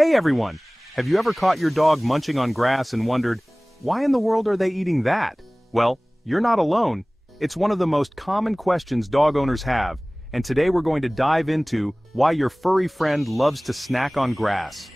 Hey everyone! Have you ever caught your dog munching on grass and wondered, why in the world are they eating that? Well, you're not alone. It's one of the most common questions dog owners have, and today we're going to dive into why your furry friend loves to snack on grass.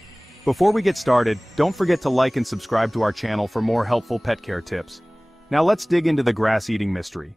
Before we get started, don't forget to like and subscribe to our channel for more helpful pet care tips. Now let's dig into the grass-eating mystery.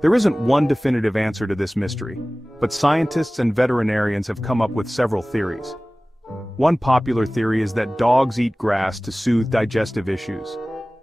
There isn't one definitive answer to this mystery, but scientists and veterinarians have come up with several theories. One popular theory is that dogs eat grass to soothe digestive issues.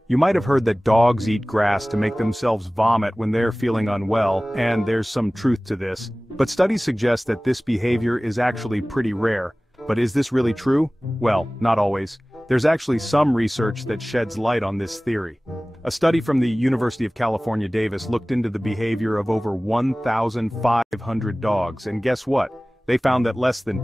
You might have heard that dogs eat grass to make themselves vomit when they're feeling unwell, and there's some truth to this, but studies suggest that this behavior is actually pretty rare. But is this really true? Well, not always. There's actually some research that sheds light on this theory. A study from the University of California Davis looked into the behavior of over 1,500 dogs and guess what? They found that less than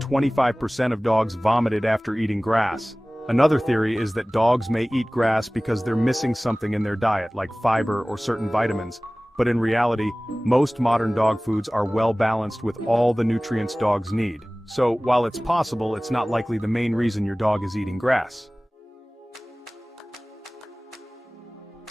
25% of dogs vomited after eating grass. Another theory is that dogs may eat grass because they're missing something in their diet like fiber or certain vitamins, but in reality, most modern dog foods are well balanced with all the nutrients dogs need. So, while it's possible, it's not likely the main reason your dog is eating grass.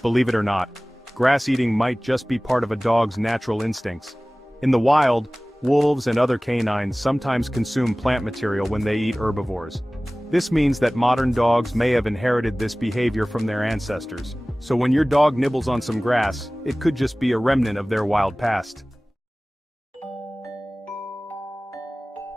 Believe it or not, grass eating might just be part of a dog's natural instincts. In the wild, wolves and other canines sometimes consume plant material when they eat herbivores. This means that modern dogs may have inherited this behavior from their ancestors, so when your dog nibbles on some grass, it could just be a remnant of their wild past.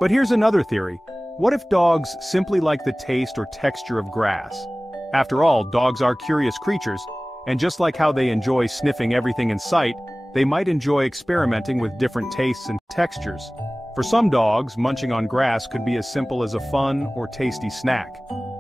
But here's another theory. What if dogs simply like the taste or texture of grass? After all, dogs are curious creatures, and just like how they enjoy sniffing everything in sight, they might enjoy experimenting with different tastes and textures. For some dogs, munching on grass could be as simple as a fun or tasty snack.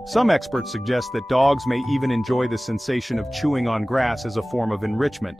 Some experts suggest that dogs may even enjoy the sensation of chewing on grass as a form of enrichment.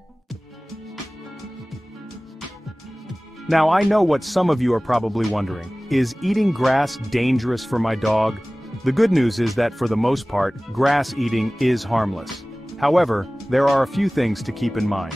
Now I know what some of you are probably wondering, is eating grass dangerous for my dog? The good news is that for the most part, grass eating is harmless. However, there are a few things to keep in mind.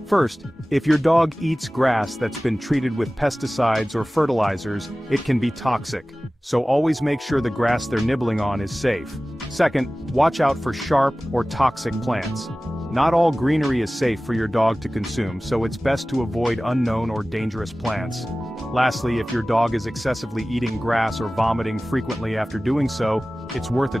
First, if your dog eats grass that's been treated with pesticides or fertilizers, it can be toxic, so always make sure the grass they're nibbling on is safe. Second, watch out for sharp or toxic plants. Not all greenery is safe for your dog to consume, so it's best to avoid unknown or dangerous plants. Lastly, if your dog is excessively eating grass or vomiting frequently after doing so, it's worth a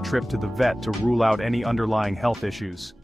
trip to the vet to rule out any underlying health issues.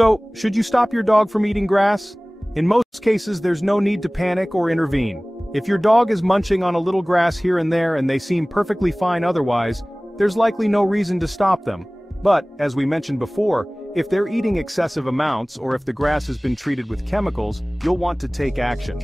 So, should you stop your dog from eating grass? In most cases there's no need to panic or intervene. If your dog is munching on a little grass here and there and they seem perfectly fine otherwise, there's likely no reason to stop them. But, as we mentioned before, if they're eating excessive amounts or if the grass has been treated with chemicals, you'll want to take action.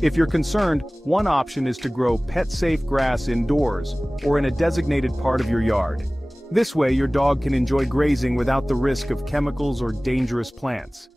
If you're concerned, one option is to grow pet-safe grass indoors, or in a designated part of your yard. This way your dog can enjoy grazing without the risk of chemicals or dangerous plants.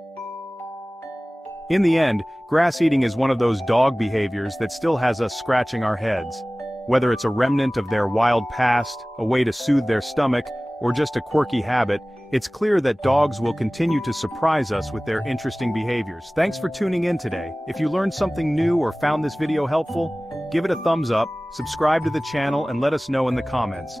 In the end, grass eating is one of those dog behaviors that still has us scratching our heads. Whether it's a remnant of their wild past, a way to soothe their stomach, or just a quirky habit, it's clear that dogs will continue to surprise us with their interesting behaviors. Thanks for tuning in today. If you learned something new or found this video helpful, give it a thumbs up, subscribe to the channel and let us know in the comments.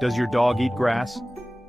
Does your dog eat grass?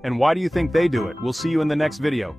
And why do you think they do it? We'll see you in the next video.